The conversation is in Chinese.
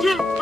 进。